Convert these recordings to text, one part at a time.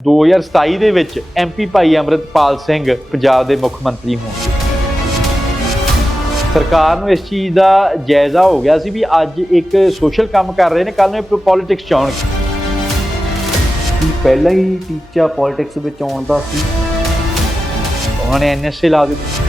2027 ਦੇ ਵਿੱਚ ਐਮਪੀ ਭਾਈ ਅਮਰਿਤਪਾਲ ਸਿੰਘ ਪੰਜਾਬ ਦੇ ਮੁੱਖ ਮੰਤਰੀ ਹੋਣਗੇ ਸਰਕਾਰ ਨੂੰ ਇਸ ਚੀਜ਼ ਦਾ ਜਾਇਜ਼ਾ ਹੋ ਗਿਆ ਸੀ ਵੀ ਅੱਜ ਇੱਕ ਸੋਸ਼ਲ ਕੰਮ ਕਰ ਰਹੇ ਨੇ ਕੱਲ ਨੂੰ ਇਹ ਪੋਲਿਟਿਕਸ ਚ ਆਉਣਗੇ। ਪਹਿਲਾਂ ਹੀ ਟੀਚਾ ਪੋਲਿਟਿਕਸ ਵਿੱਚ ਆਉਣ ਦਾ ਸੀ। ਉਹਨਾਂ ਨੇ ਐਨਐਸਏ ਲਾ ਦਿੱਤੀ।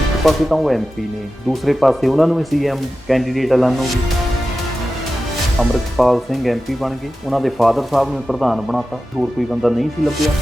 ਇੱਕ ਪਾਸੇ ਤਾਂ ਉਹ ਐਮਪੀ ਨੇ, ਦੂਸਰੇ ਪਾਸੇ ਉਹਨਾਂ ਨੂੰ ਵੀ ਸੀਐਮ ਕੈਂਡੀਡੇਟ ਐਲਾਨੋ ਅੰਮ੍ਰਿਤਪਾਲ ਸਿੰਘ ਐਮਪੀ ਬਣ ਗਏ। ਉਹਨਾਂ ਦੇ ਫਾਦਰ ਸਾਹਿਬ ਨੂੰ ਪ੍ਰਧਾਨ ਬਣਾਤਾ। ਹੋਰ ਕੋਈ ਬੰਦਾ ਨਹੀਂ ਸੀ ਲੱਭਿਆ।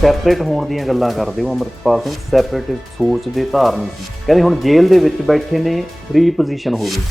ਸੈਪਰੇਟ ਹੋਣ ਦੀਆਂ ਗੱਲਾਂ ਕਰਦੇ ਹੋ ਅੰਮ੍ਰਿਤਪਾਲ ਸਿੰਘ। ਸੈਪਰੇਟ ਸੋਚ ਦੇ ਧਾਰਨੀ ਸੀ। ਕਹਿੰਦੇ ਹੁਣ ਜੇਲ੍ਹ ਦੇ ਵਿੱਚ ਬੈਠੇ ਨੇ ਫ੍ਰੀ ਪੋਜੀਸ਼ਨ ਹੋ ਗਈ।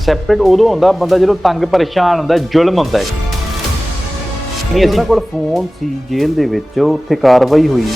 ਸੈਪਰੇਟ ਉਦੋਂ ਹੁੰਦਾ ਬੰਦਾ ਜਦੋਂ ਤੰਗ ਪਰੇਸ਼ਾਨ ਹੁੰਦਾ ਜ਼ੁਲਮ ਹੁੰਦਾ ਹੈ। ਨਹੀਂ ਅਸੀਂ ਕੋਲ ਫੋਨ ਸੀ ਜੇਲ੍ਹ ਦੇ ਵਿੱਚ ਉੱਥੇ ਕਾਰਵਾਈ ਹੋਈ।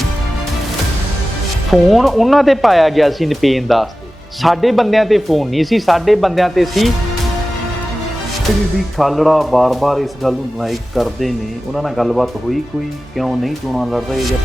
ਫੋਨ ਉਹਨਾਂ ਤੇ ਪਾਇਆ ਗਿਆ ਸੀ ਨਿਪੇਨ ਦਾਸ ਸਾਡੇ ਬੰਦਿਆਂ ਤੇ ਫੋਨ ਨਹੀਂ ਸੀ ਸਾਡੇ ਬੰਦਿਆਂ ਤੇ ਸੀ। ਵੀ ਖਾਲੜਾ ਬਾਰ-ਬਾਰ ਇਸ ਗੱਲ ਨੂੰ ਡਿਨਾਈ ਕਰਦੇ ਨੇ। ਉਹਨਾਂ ਨਾਲ ਗੱਲਬਾਤ ਹੋਈ ਕੋਈ? ਕਿਉਂ ਨਹੀਂ ਚੋਣਾਂ ਲੜ ਰਹੇ? ਜਾਂ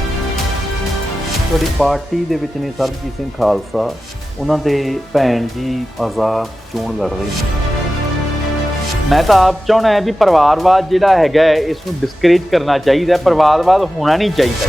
ਤੁਹਾਡੀ ਪਾਰਟੀ ਦੇ ਵਿੱਚ ਨੇ ਸਰਬਜੀਤ ਸਿੰਘ ਖਾਲਸਾ। ਉਹਨਾਂ ਦੇ ਭੈਣ ਜੀ ਆਜ਼ਾਦ ਚੋਣ ਲੜ ਰਹੇ ਨੇ। ਮੈਂ ਤਾਂ ਆਪ ਚਾਹਣਾ ਹੈ ਵੀ ਪਰਿਵਾਰਵਾਦ ਜਿਹੜਾ ਹੈਗਾ ਇਸ ਨੂੰ ਡਿਸਕਰੇਜ ਕਰਨਾ ਚਾਹੀਦਾ ਹੈ। ਪਰਿਵਾਰਵਾਦ ਹੋਣਾ ਨਹੀਂ ਚਾਹੀਦਾ।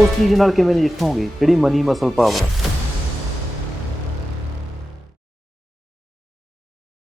ਉਸ ਚੀਜ਼ ਨਾਲ ਕਿਵੇਂ ਨਜਿੱਠੋਗੇ? ਜਿਹੜੀ ਮਨੀ ਮਸਲ ਪਾਵਰ